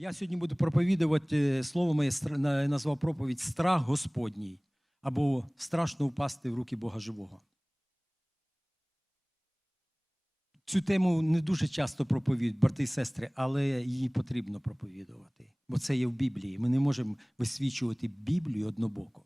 Я сьогодні буду проповідувати е, слово моє назвав проповідь Страх Господній або страшно впасти в руки Бога живого. Цю тему не дуже часто проповідують брати і сестри, але її потрібно проповідувати, бо це є в Біблії. Ми не можемо висвічувати Біблію однобоко.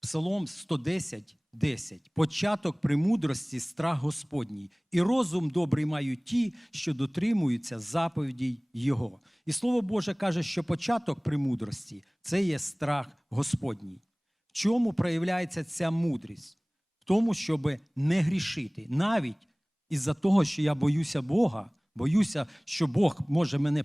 Псалом 110, 10. Початок премудрості страх Господній, і розум добрий мають ті, що дотримуються заповідей Його. І Слово Боже каже, що початок премудрості це є страх Господній. В чому проявляється ця мудрість? В тому, щоб не грішити. Навіть із-за того, що я боюся Бога, боюся, що Бог може мене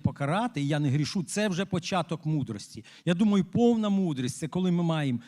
покарати, і я не грішу, це вже початок мудрості. Я думаю, повна мудрість це коли ми маємо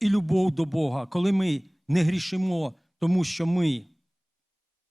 і любов до Бога, коли ми не грішимо, тому що ми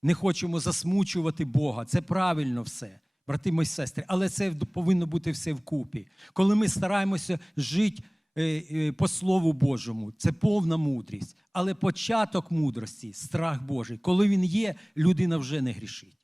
не хочемо засмучувати Бога. Це правильно все, брати мої сестри, але це повинно бути все вкупі. Коли ми стараємося жити е, е, по Слову Божому, це повна мудрість. Але початок мудрості страх Божий. Коли він є, людина вже не грішить.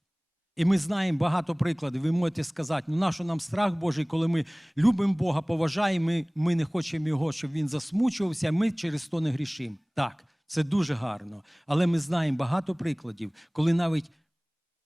І ми знаємо багато прикладів. Ви можете сказати, ну нащо нам страх Божий, коли ми любимо Бога, поважаємо, ми, ми не хочемо Його, щоб він засмучувався, ми через то не грішимо. Так, це дуже гарно. Але ми знаємо багато прикладів, коли навіть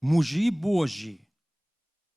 мужі Божі,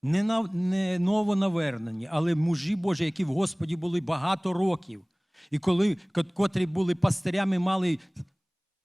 не, на, не новонавернені, але мужі Божі, які в Господі були багато років, і коли котрі були пастирями, мали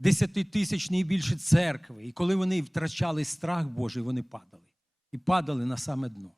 десятитисячні і більше церкви. І коли вони втрачали страх Божий, вони падали. І падали на саме дно.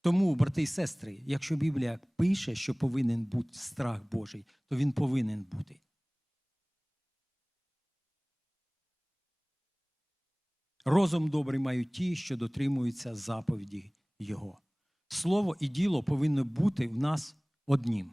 Тому, брати і сестри, якщо Біблія пише, що повинен бути страх Божий, то він повинен бути. Розум добрий мають ті, що дотримуються заповіді Його. Слово і діло повинно бути в нас однім.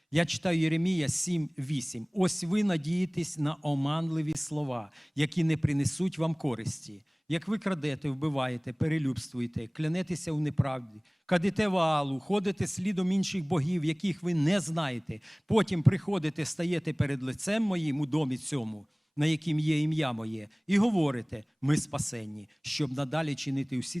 Я читаю Єремія 7:8. Ось ви надієтесь на оманливі слова, які не принесуть вам користі. Як ви крадете, вбиваєте, перелюбствуєте, клянетеся в неправді, кадите ваалу, ходите слідом інших богів, яких ви не знаєте. Потім приходите, стаєте перед лицем моїм у домі цьому, на яким є ім'я моє, і говорите: ми спасенні, щоб надалі чинити всі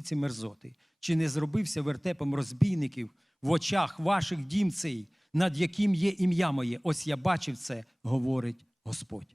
ці мерзоти. Чи не зробився вертепом розбійників в очах ваших дім цей, над яким є ім'я моє? Ось я бачив це, говорить Господь.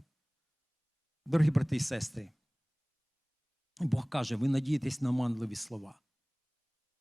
Дорогі брати і сестри, Бог каже, ви надієтесь на манливі слова.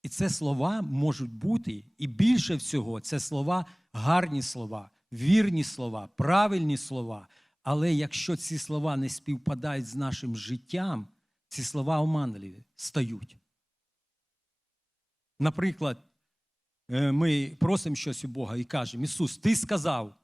І це слова можуть бути, і більше всього, це слова гарні слова, вірні слова, правильні слова. Але якщо ці слова не співпадають з нашим життям, ці слова оманливі стають. Наприклад, е, ми просимо щось у Бога і кажемо: Ісус, Ти сказав,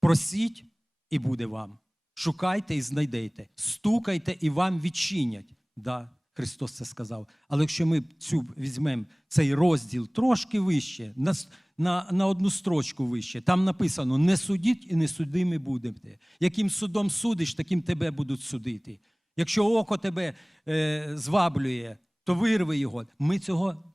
просіть і буде вам. Шукайте і знайдете, стукайте і вам відчинять. Да, Христос це сказав. Але якщо ми цю візьмемо цей розділ трошки вище, на, на, на одну строчку вище, там написано: не судіть і не судимі будете. Яким судом судиш, таким тебе будуть судити. Якщо око тебе е, зваблює, то вирви його. Ми цього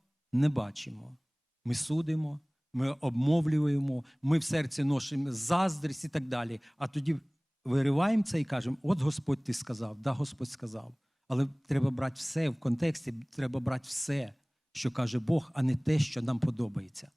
не бачимо. Ми судимо, ми обмовлюємо, ми в серці носимо заздрість і так далі. А тоді вириваємо це і кажемо: от Господь ти сказав, да, Господь сказав. Але треба брати все в контексті, треба брати все, що каже Бог, а не те, що нам подобається.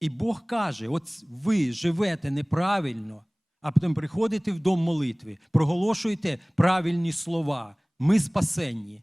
І Бог каже: от ви живете неправильно, а потім приходите в дом молитви, проголошуєте правильні слова. Ми спасенні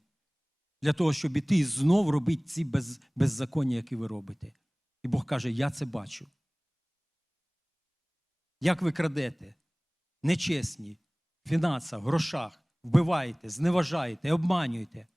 для того, щоб іти і знов робити ці без, беззаконня, які ви робите. І Бог каже: Я це бачу. Як ви крадете? Нечесні, в фінансах, грошах, вбиваєте, зневажаєте, обманюєте.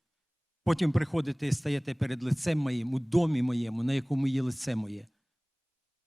Потім приходите і стаєте перед лицем моїм, у домі моєму, на якому є лице моє,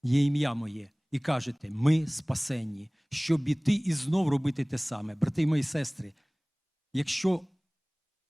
є ім'я моє, і кажете, ми спасенні, щоб іти і знов робити те саме. Брати мої сестри, якщо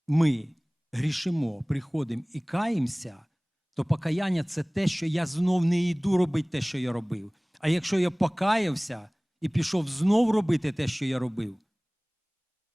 ми грішимо, приходимо і каємося, то покаяння це те, що я знов не йду робити те, що я робив. А якщо я покаявся і пішов знов робити те, що я робив,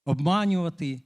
обманювати,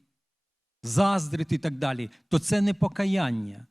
заздрити і так далі, то це не покаяння.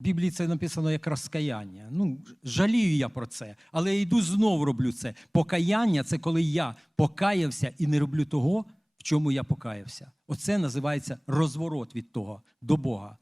В Біблії це написано як розкаяння. Ну, жалію я про це, але я йду знов роблю це. Покаяння це коли я покаявся і не роблю того, в чому я покаявся. Оце називається розворот від того до Бога.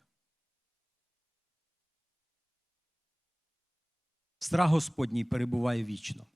Страх Господній перебуває вічно.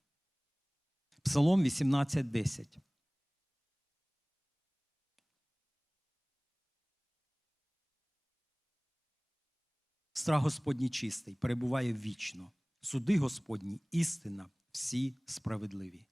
Псалом 18.10. Страх Господній чистий, перебуває вічно. Суди Господні, істина, всі справедливі.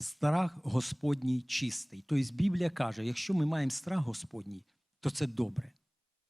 Страх Господній чистий. Тобто Біблія каже, якщо ми маємо страх Господній, то це добре.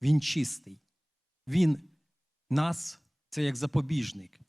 Він чистий. Він нас, це як запобіжник,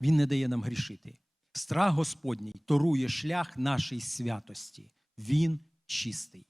він не дає нам грішити. Страх Господній торує шлях нашої святості. Він чистий.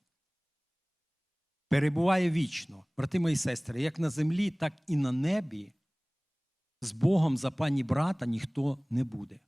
Перебуває вічно, брати мої сестри, як на землі, так і на небі. З Богом за пані брата ніхто не буде.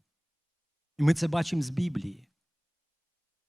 І ми це бачимо з Біблії.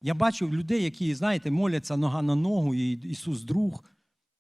Я бачив людей, які, знаєте, моляться нога на ногу, і Ісус друг.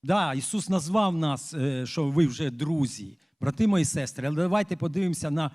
Да, Ісус назвав нас, е, що ви вже друзі, брати мої сестри. Але давайте подивимося на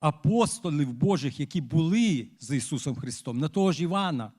апостолів Божих, які були з Ісусом Христом, на того ж Івана,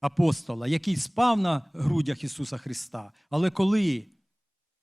апостола, який спав на грудях Ісуса Христа. Але коли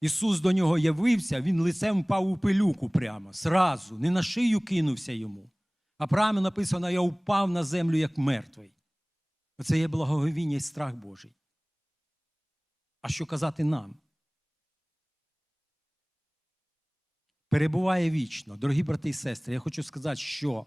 Ісус до нього явився, він лицем впав у пилюку прямо, зразу, не на шию кинувся йому. А правильно написано: я впав на землю як мертвий. Оце є благоговіння і страх Божий. А що казати нам? Перебуває вічно. Дорогі брати і сестри, я хочу сказати, що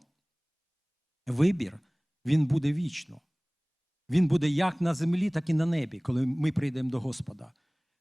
вибір він буде вічно. Він буде як на землі, так і на небі, коли ми прийдемо до Господа.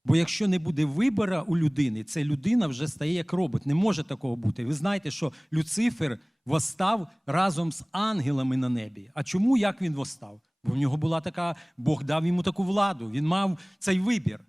Бо якщо не буде вибора у людини, це людина вже стає як робот. Не може такого бути. Ви знаєте, що Люцифер восстав разом з ангелами на небі. А чому як він восстав? Бо в нього була така, Бог дав йому таку владу, він мав цей вибір.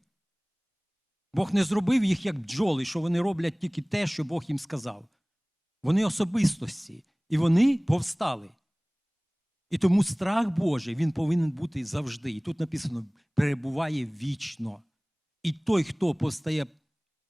Бог не зробив їх як бджоли, що вони роблять тільки те, що Бог їм сказав. Вони особистості, і вони повстали. І тому страх Божий він повинен бути завжди. І тут написано: перебуває вічно. І той, хто повстає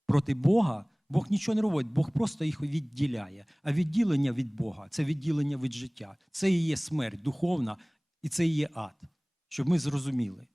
проти Бога, Бог нічого не робить, Бог просто їх відділяє. А відділення від Бога це відділення від життя. Це і є смерть духовна, і це і є ад. Щоб ми зрозуміли.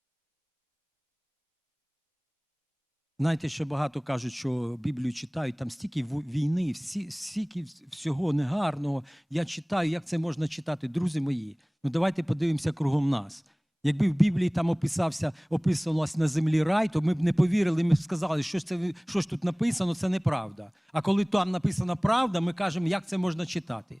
Знаєте, ще багато кажуть, що Біблію читають, там стільки війни, всі, стільки всього негарного. Я читаю, як це можна читати, друзі мої. Ну давайте подивимося кругом нас. Якби в Біблії там описався, описувалось на землі рай, то ми б не повірили, ми б сказали, що це що ж тут написано, це неправда. А коли там написана правда, ми кажемо, як це можна читати.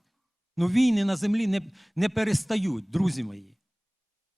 Ну війни на землі не не перестають, друзі мої.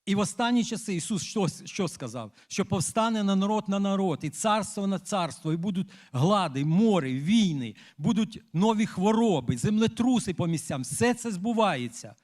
І в останні часи Ісус що, що сказав? Що повстане на народ на народ, і царство на царство, і будуть глади, море, війни, будуть нові хвороби, землетруси по місцям. Все це збувається.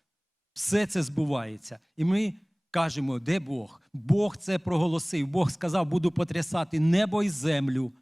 Все це збувається. І ми кажемо, де Бог? Бог це проголосив. Бог сказав, буду потрясати небо і землю,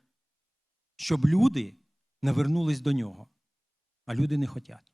щоб люди не вернулись до нього. А люди не хочуть.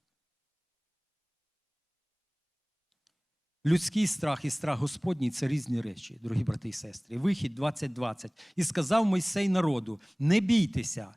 Людський страх і страх Господній це різні речі, дорогі брати і сестри. Вихід 2020. І сказав Мойсей народу: не бійтеся.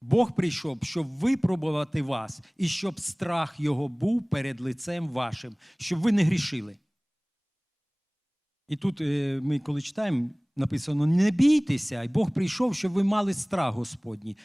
Бог прийшов, щоб випробувати вас, і щоб страх його був перед лицем вашим, щоб ви не грішили. І тут е, ми, коли читаємо, написано: не бійтеся, і Бог прийшов, щоб ви мали страх Господній.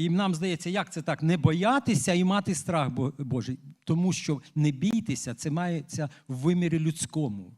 І нам здається, як це так? Не боятися і мати страх Божий. Тому що не бійтеся, це мається в вимірі людському.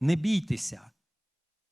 Не бійтеся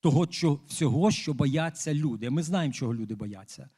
того, що, всього, що бояться люди. Ми знаємо, чого люди бояться.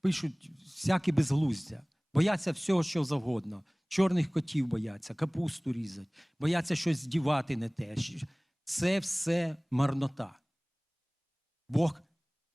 Пишуть всяке безглуздя, бояться всього, що завгодно. Чорних котів бояться, капусту різать, бояться щось здівати не те. Це все марнота. Бог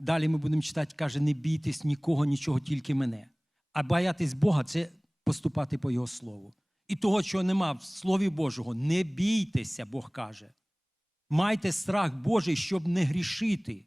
Далі ми будемо читати, каже, не бійтесь нікого, нічого, тільки мене. А боятись Бога це поступати по Його слову. І того, чого нема в Слові Божого, не бійтеся, Бог каже. Майте страх Божий, щоб не грішити.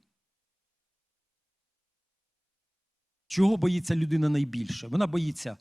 Чого боїться людина найбільше? Вона боїться.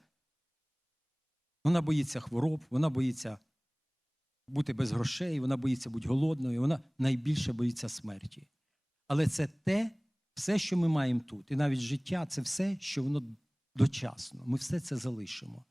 Вона боїться хвороб, вона боїться бути без грошей, вона боїться бути голодною, вона найбільше боїться смерті. Але це те, все, що ми маємо тут, і навіть життя це все, що воно дочасно. Ми все це залишимо.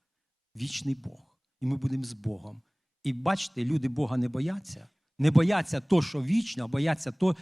Вічний Бог. І ми будемо з Богом. І бачите, люди Бога не бояться. Не бояться то, що вічно, а бояться то,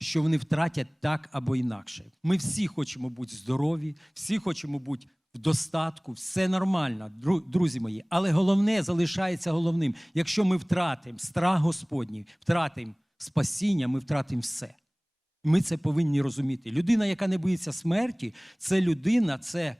що вони втратять так або інакше. Ми всі хочемо бути здорові, всі хочемо бути в достатку, все нормально, друзі мої. Але головне залишається головним. Якщо ми втратимо страх Господній, втратимо спасіння, ми втратимо все. Ми це повинні розуміти. Людина, яка не боїться смерті, це людина, це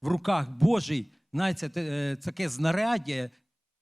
в руках Божий, знаєте, те- е, таке знаряддя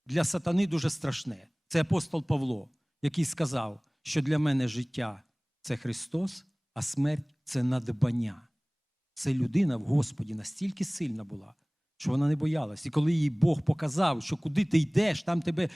для сатани дуже страшне. Це апостол Павло, який сказав, що для мене життя це Христос, а смерть це надбання. Це людина в Господі настільки сильна була, що вона не боялась. І коли їй Бог показав, що куди ти йдеш, там тебе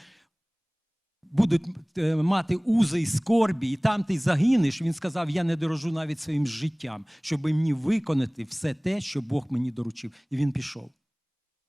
будуть е, мати узи і скорбі, і там ти загинеш. Він сказав: Я не дорожу навіть своїм життям, щоб мені виконати все те, що Бог мені доручив. І він пішов.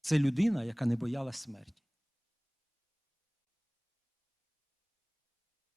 Це людина, яка не боялась смерті.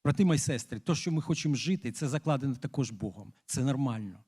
Брати мої сестри, то, що ми хочемо жити, це закладено також Богом. Це нормально.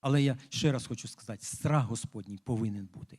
Але я ще раз хочу сказати: страх Господній повинен бути.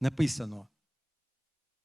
Написано: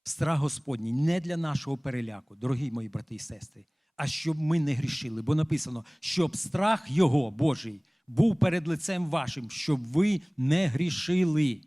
страх Господній не для нашого переляку, дорогі мої брати і сестри, а щоб ми не грішили. Бо написано, щоб страх Його Божий був перед лицем вашим, щоб ви не грішили.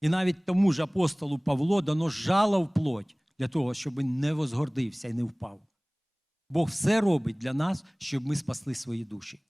І навіть тому ж апостолу Павло дано жало в плоть для того, щоб він не возгордився і не впав. Бог все робить для нас, щоб ми спасли свої душі.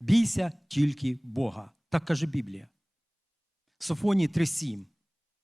Бійся тільки Бога. Так каже Біблія. Софонії 3:7.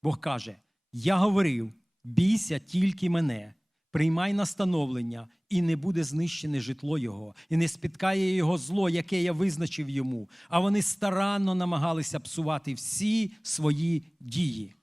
Бог каже: Я говорив, бійся тільки мене, приймай настановлення, і не буде знищене житло його, і не спіткає його зло, яке я визначив йому. А вони старанно намагалися псувати всі свої дії.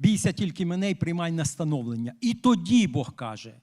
Бійся тільки мене і приймай настановлення. І тоді Бог каже,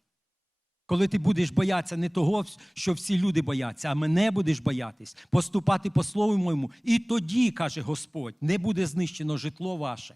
коли ти будеш боятися не того, що всі люди бояться, а мене будеш боятись, поступати по слову моєму, і тоді, каже Господь, не буде знищено житло ваше,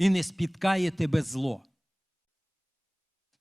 і не спіткає тебе зло.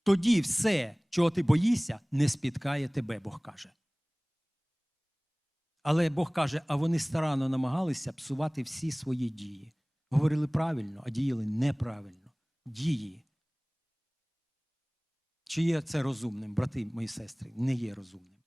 Тоді все, чого ти боїшся, не спіткає тебе, Бог каже. Але Бог каже, а вони старанно намагалися псувати всі свої дії. Говорили правильно, а діяли неправильно. Дії. Чи є це розумним, брати мої сестри? Не є розумним.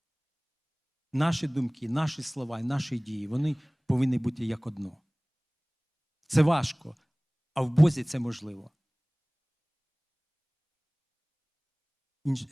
Наші думки, наші слова наші дії, вони повинні бути як одно. Це важко, а в Бозі це можливо.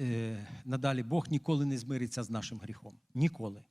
Е, Надалі Бог ніколи не змириться з нашим гріхом. Ніколи.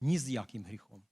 Ні з яким гріхом.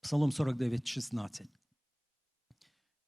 Псалом 49, 16.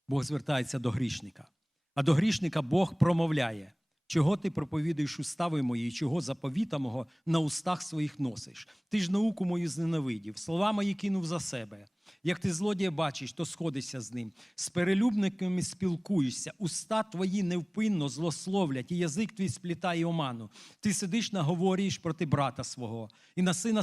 Бог звертається до грішника. А до грішника Бог промовляє, чого ти проповідуєш устави мої, чого заповіта мого на устах своїх носиш. Ти ж науку мою зненавидів, слова мої кинув за себе. Як ти злодія бачиш, то сходишся з ним. З перелюбниками спілкуєшся, уста твої невпинно злословлять, і язик твій сплітає оману. Ти сидиш наговорюєш проти брата свого, і на сина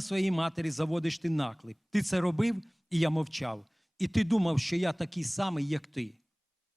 своєї матері заводиш ти наклеп. Ти це робив, і я мовчав. І ти думав, що я такий самий, як ти.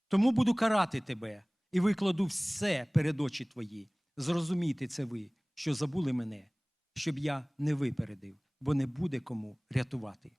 Тому буду карати тебе і викладу все перед очі твої. Зрозумійте це ви, що забули мене, щоб я не випередив, бо не буде кому рятувати.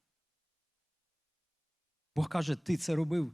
Бог каже, ти це робив,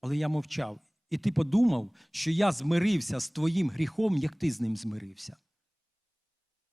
але я мовчав. І ти подумав, що я змирився з твоїм гріхом, як ти з ним змирився.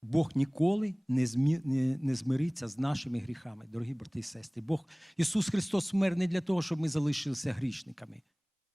Бог ніколи не, змі... не, не змириться з нашими гріхами, дорогі брати і сестри. Бог Ісус Христос вмер не для того, щоб ми залишилися грішниками,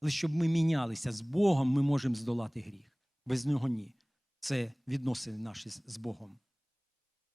але щоб ми мінялися з Богом, ми можемо здолати гріх. Без нього ні. Це відносини наші з Богом.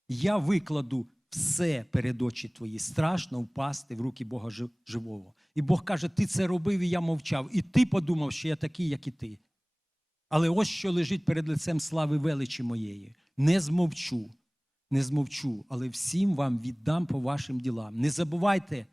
Я викладу все перед очі твої. Страшно впасти в руки Бога живого. І Бог каже: ти це робив, і я мовчав. І ти подумав, що я такий, як і ти. Але ось що лежить перед лицем слави величі моєї. Не змовчу, не змовчу, але всім вам віддам по вашим ділам. Не забувайте,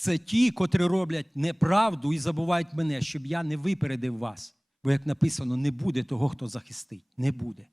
це ті, котрі роблять неправду і забувають мене, щоб я не випередив вас. Бо, як написано, не буде того, хто захистить. Не буде.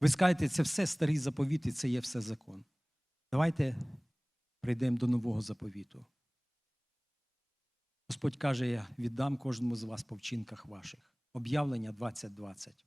Ви скажете, це все старі заповіти, це є все закон. Давайте прийдемо до нового заповіту. Господь каже, я віддам кожному з вас по вчинках ваших. Об'явлення 2020.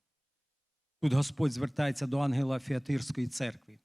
Тут Господь звертається до ангела Фіатирської церкви.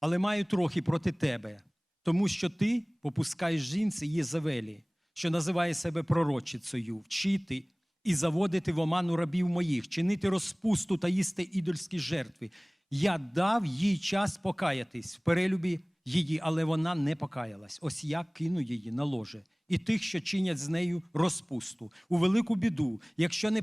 Але маю трохи проти тебе, тому що ти попускаєш жінці Єзавелі, що називає себе пророчицею, вчити і заводити в оману рабів моїх, чинити розпусту та їсти ідольські жертви. Я дав їй час покаятись в перелюбі її, але вона не покаялась. Ось я кину її на ложе. І тих, що чинять з нею розпусту, у велику біду, якщо не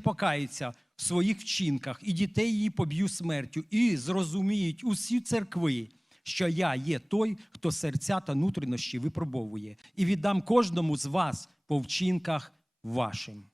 покаються в своїх вчинках, і дітей її поб'ю смертю, і зрозуміють усі церкви, що я є той, хто серця та внутрішнощі випробовує, і віддам кожному з вас по вчинках вашим.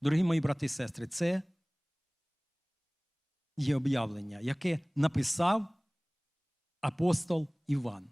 Дорогі мої брати і сестри, це є об'явлення, яке написав апостол Іван.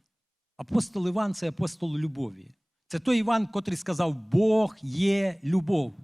Апостол Іван це апостол любові. Це той Іван, котрий сказав, Бог є любов.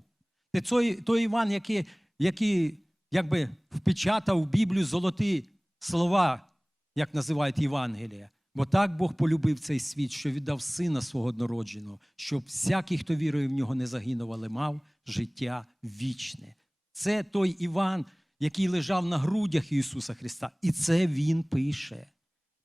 Це той, той Іван, який, який якби впечатав в Біблію золоті слова, як називають Євангелія. Бо так Бог полюбив цей світ, що віддав сина свого однородженого, щоб всякий, хто вірує в нього, не загинув, але мав життя вічне. Це той Іван, який лежав на грудях Ісуса Христа. І це Він пише.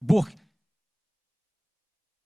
Бог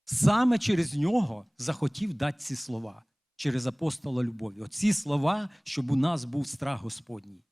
саме через нього захотів дати ці слова, через апостола любові. Оці слова, щоб у нас був страх Господній.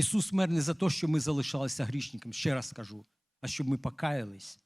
Ісус мер не за те, що ми залишалися грішниками, ще раз скажу, а щоб ми покаялись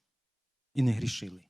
і не грішили.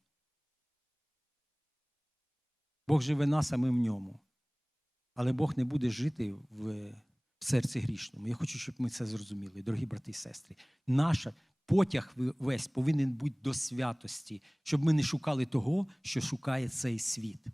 Бог живе нас, а ми в ньому. Але Бог не буде жити в серці грішному. Я хочу, щоб ми це зрозуміли, дорогі брати і сестри. Наш потяг весь повинен бути до святості, щоб ми не шукали того, що шукає цей світ.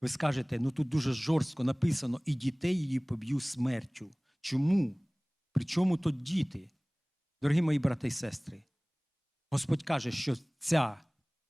Ви скажете, ну тут дуже жорстко написано, і дітей її поб'ю смертю. Чому? Причому тут діти? Дорогі мої брати і сестри, Господь каже, що ця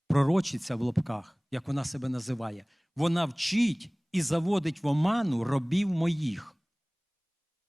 пророчиця в лапках, як вона себе називає, вона вчить і заводить в оману рабів моїх.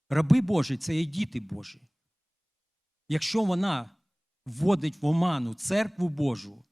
Раби Божі це є діти Божі. Якщо вона вводить в оману церкву Божу,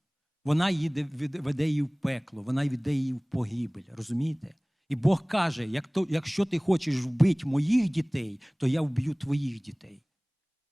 вона їде, веде її в пекло, вона веде її в погибель. Розумієте? І Бог каже: як то, якщо ти хочеш вбити моїх дітей, то я вб'ю твоїх дітей.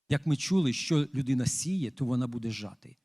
Як ми чули, що людина сіє, то вона буде жати.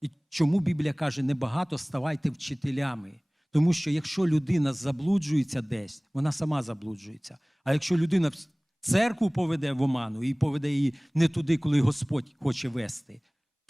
І чому Біблія каже, небагато ставайте вчителями? Тому що якщо людина заблуджується десь, вона сама заблуджується. А якщо людина церкву поведе в оману і поведе її не туди, коли Господь хоче вести,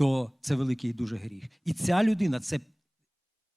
то це великий дуже гріх. І ця людина це,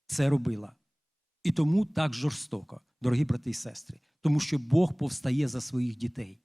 це робила. І тому так жорстоко, дорогі брати і сестри, тому що Бог повстає за своїх дітей.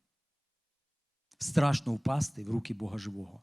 Страшно впасти в руки Бога живого.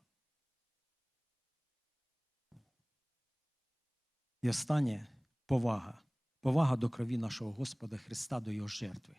І останнє повага. Повага до крові нашого Господа Христа, до Його жертви.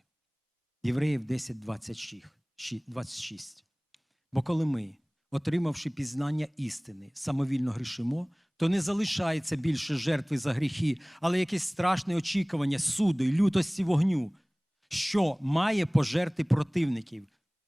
Євреїв 10, 26. Бо коли ми, отримавши пізнання істини, самовільно грішимо, то не залишається більше жертви за гріхи, але якесь страшне очікування суду і лютості вогню, що має пожерти противників.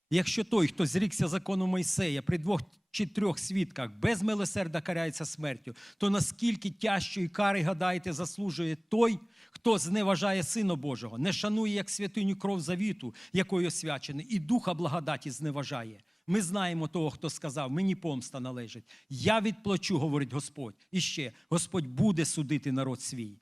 Якщо той, хто зрікся закону Мойсея при двох чи трьох свідках без милосерда карається смертю, то наскільки тяжчої кари, гадаєте, заслужує той, хто зневажає Сина Божого, не шанує як святиню кров завіту, якою освячений, і духа благодаті зневажає. Ми знаємо того, хто сказав, мені помста належить. Я відплачу, говорить Господь. І ще Господь буде судити народ свій.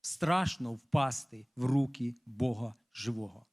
Страшно впасти в руки Бога живого.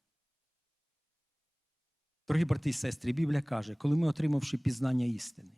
Дорогі брати і сестри, Біблія каже, коли ми, отримавши пізнання істини,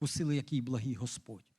у сили який благий Господь,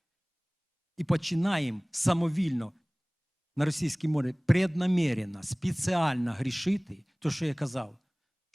і починаємо самовільно на російській морі преднамірено, спеціально грішити, то що я казав,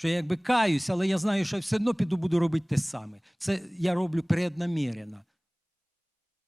що я якби каюсь, але я знаю, що я все одно піду буду робити те саме. Це я роблю преднамірено.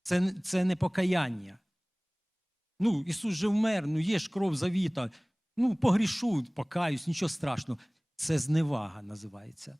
Це, це не покаяння. Ну, Ісус же вмер, ну є ж кров завіта. Ну, погрішу, покаюсь, нічого страшного. Це зневага називається.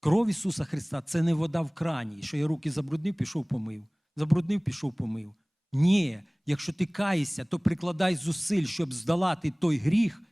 Кров Ісуса Христа це не вода в крані, що я руки забруднив, пішов помив. Забруднив, пішов помив. Ні, якщо ти каєшся, то прикладай зусиль, щоб здолати той гріх,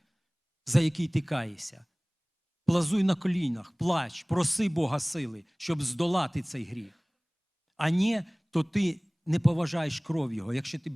за який ти каєшся. Плазуй на колінах, плач, проси Бога сили, щоб здолати цей гріх. А ні, то ти не поважаєш кров Його. Якщо ти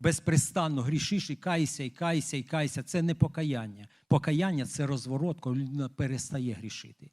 безпрестанно грішиш і каєшся, і каєшся, і каєшся, це не покаяння. Покаяння це розворот, коли людина перестає грішити.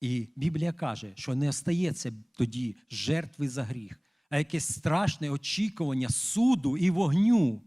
І Біблія каже, що не остається тоді жертви за гріх, а якесь страшне очікування суду і вогню.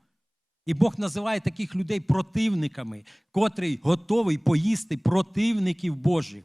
І Бог називає таких людей противниками, котрий готовий поїсти противників Божих.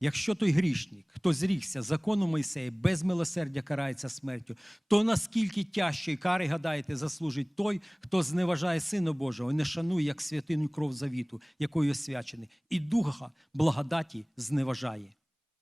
Якщо той грішник, хто зрігся закону Мойсея, без милосердя карається смертю, то наскільки тяжчої кари, гадаєте, заслужить той, хто зневажає Сина Божого і не шанує як святину кров завіту, якою освячений, і духа благодаті зневажає.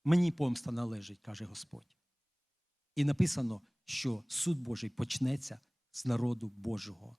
Мені помста належить, каже Господь. І написано, що суд Божий почнеться з народу Божого.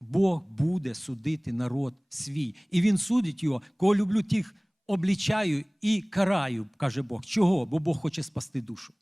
Бог буде судити народ свій. І він судить його, кого люблю, тих облічаю і караю, каже Бог. Чого? Бо Бог хоче спасти душу.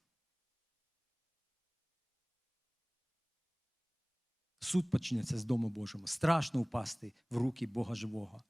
Суд почнеться з Дому Божого. Страшно впасти в руки Бога живого.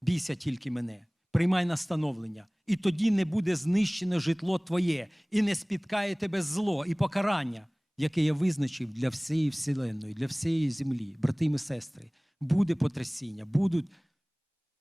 Бійся тільки мене, приймай настановлення, і тоді не буде знищене житло твоє, і не спіткає тебе зло і покарання, яке я визначив для всієї вселенної, для всієї землі, брати і сестри. Буде потрясіння, будуть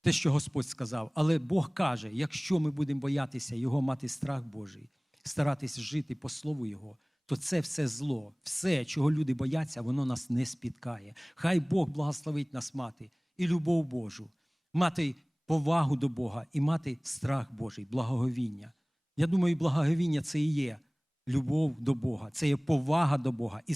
те, що Господь сказав. Але Бог каже: якщо ми будемо боятися Його мати страх Божий, старатись жити по слову Його, то це все зло, все, чого люди бояться, воно нас не спіткає. Хай Бог благословить нас мати і любов Божу, мати повагу до Бога і мати страх Божий, благоговіння. Я думаю, благоговіння це і є любов до Бога, це є повага до Бога і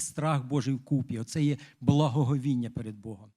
страх Божий вкупі. Оце є благоговіння перед Богом.